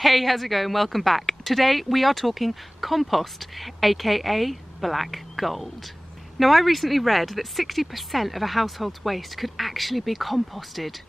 Hey, how's it going? Welcome back. Today we are talking compost, aka black gold. Now I recently read that 60% of a household's waste could actually be composted.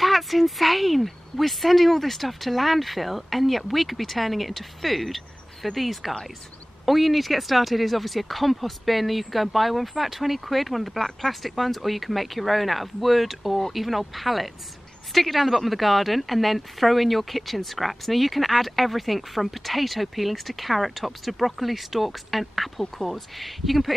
That's insane! We're sending all this stuff to landfill and yet we could be turning it into food for these guys. All you need to get started is obviously a compost bin. You can go and buy one for about 20 quid, one of the black plastic ones, or you can make your own out of wood or even old pallets. Stick it down the bottom of the garden and then throw in your kitchen scraps. Now you can add everything from potato peelings to carrot tops to broccoli stalks and apple cores. You can put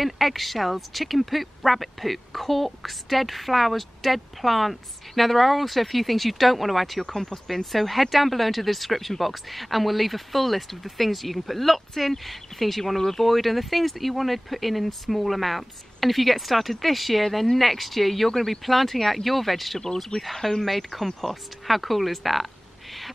in eggshells, chicken poop, rabbit poop, corks, dead flowers, dead plants. Now there are also a few things you don't want to add to your compost bin so head down below into the description box and we'll leave a full list of the things that you can put lots in, the things you want to avoid and the things that you want to put in in small amounts. And if you get started this year, then next year you're going to be planting out your vegetables with homemade compost. How cool is that?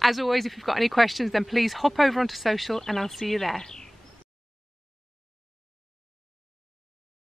As always, if you've got any questions, then please hop over onto social and I'll see you there.